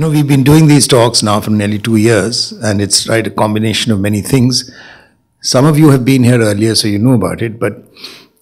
you know, we've been doing these talks now for nearly two years, and it's right a combination of many things. Some of you have been here earlier, so you know about it, but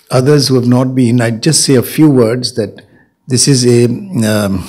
others who have not been, I'd just say a few words that this is a um,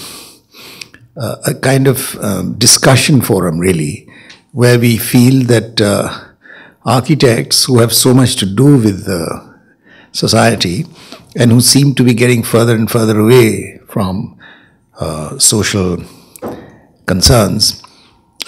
a kind of um, discussion forum, really, where we feel that uh, architects who have so much to do with society and who seem to be getting further and further away from uh, social concerns,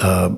uh,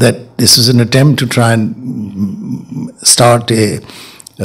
that this is an attempt to try and start a,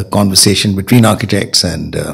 a conversation between architects and uh,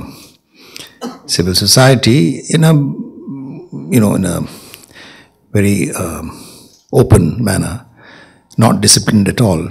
civil society in a, you know, in a very um, open manner, not disciplined at all.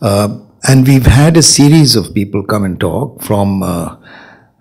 Uh, and we've had a series of people come and talk from uh,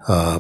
uh,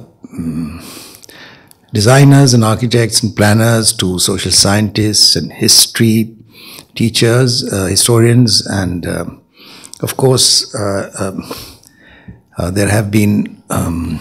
designers and architects and planners to social scientists and history teachers, uh, historians, and um, of course, uh, um, uh, there have been um,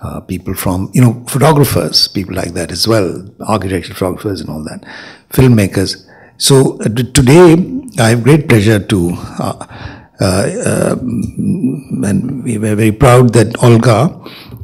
uh, people from, you know, photographers, people like that as well, architectural photographers and all that, filmmakers. So today, I have great pleasure to, uh, uh, um, and we were very proud that Olga,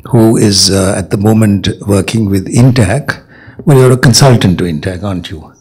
who is uh, at the moment working with INTACH, well, you're a consultant to INTACH, aren't you?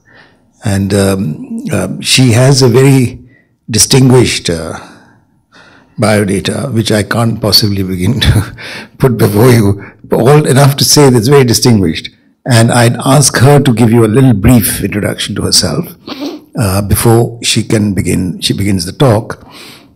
And um, she has a very distinguished biodata, which I can't possibly begin to put before you, all enough to say that it's very distinguished. And I'd ask her to give you a little brief introduction to herself uh, before she can begin. She begins the talk,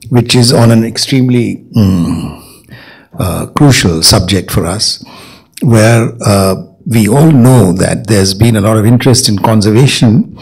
which is on an extremely mm, uh, crucial subject for us, where uh, we all know that there's been a lot of interest in conservation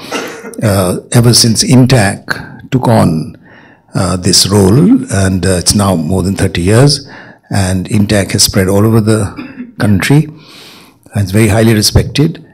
uh, ever since INTACH took on uh, this role, and uh, it's now more than 30 years. And INTACH has spread all over the country, and it's very highly respected.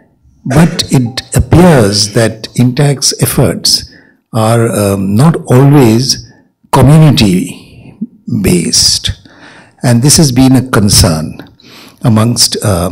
But it appears that INTACH's efforts are um, not always community based, and this has been a concern amongst uh,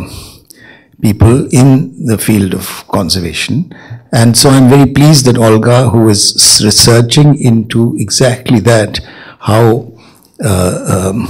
people in the field of conservation and so I'm very pleased that Olga, who is researching into exactly that, how uh, um,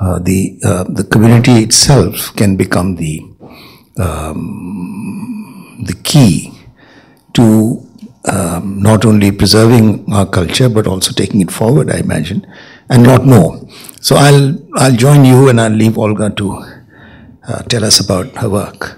uh, the uh, the community itself can become the um, the key to um, not only preserving our culture but also taking it forward. I imagine, and not more. So I'll I'll join you and I'll leave Olga to uh, tell us about her work.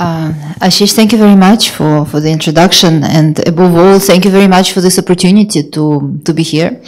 Uh, Ashish, thank you very much for, for the introduction, and above all, thank you very much for this opportunity to, to be here.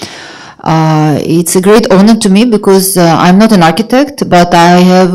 Uh, it's a great honor to me because uh, I'm not an architect, but I have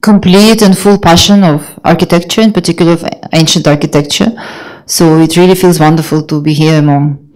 complete and full passion of architecture, in particular of ancient architecture. So it really feels wonderful to be here among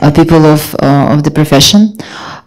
uh, people of, uh, of the profession.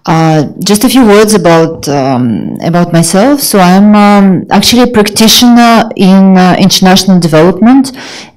Uh, just a few words about um, about myself. So I'm um, actually a practitioner in uh, international development,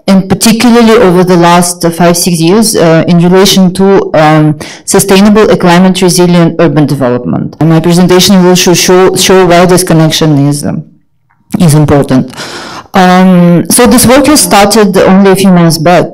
and particularly over the last five six years uh, in relation to um, sustainable, climate resilient urban development. And my presentation will show show, show why this connection is um, is important. Um, so this work has started only a few months back.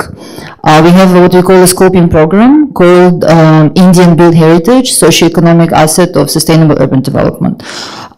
Uh, we have what we call a scoping program called um, Indian Built Heritage, Socioeconomic Asset of Sustainable Urban Development.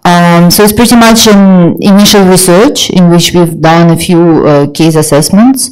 Um, so it's pretty much an initial research in which we've done a few uh, case assessments.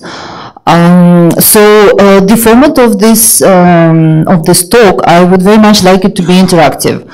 Um, so uh, the format of this um, of this talk, I would very much like it to be interactive.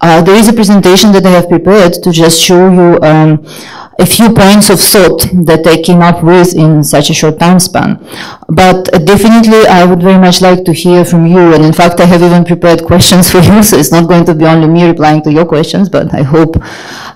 Uh, there is a presentation that I have prepared to just show you um, a few points of thought that I came up with in such a short time span. But definitely I would very much like to hear from you. And in fact, I have even prepared questions for you. So it's not going to be only me replying to your questions, but I hope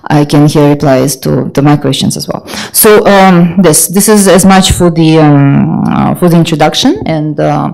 I can hear replies to, to my questions as well. So um, this, this is as much for the, um, uh, for the introduction. And uh,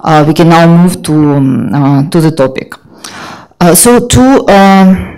uh, we can now move to, um, uh, to the topic. Uh, so to, um,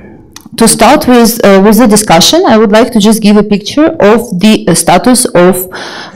to start with, uh, with the discussion, I would like to just give a picture of the uh, status of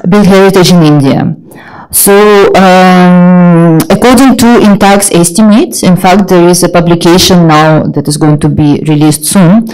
built heritage in India. So, um, according to INTACH's estimates, in fact, there is a publication now that is going to be released soon,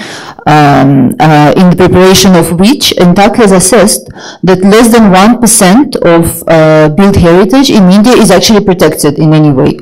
um, uh, in the preparation of which Intag has assessed that less than 1% of uh, built heritage in India is actually protected in any way.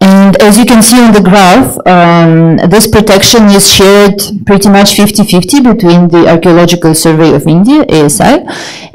And as you can see on the graph, um, this protection is shared pretty much 50-50 between the Archaeological Survey of India, ASI,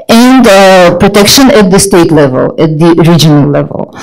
and uh, protection at the state level, at the regional level.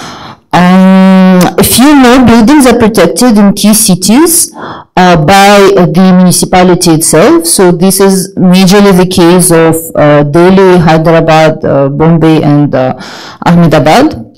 Um, a few more buildings are protected in key cities uh, by uh, the municipality itself. So this is majorly the case of uh, Delhi, Hyderabad, uh, Bombay, and uh, Ahmedabad.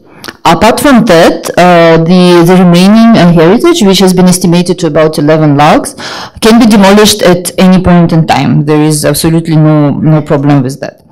Apart from that, uh, the, the remaining uh, heritage, which has been estimated to about 11 lakhs, can be demolished at any point in time. There is absolutely no, no problem with that.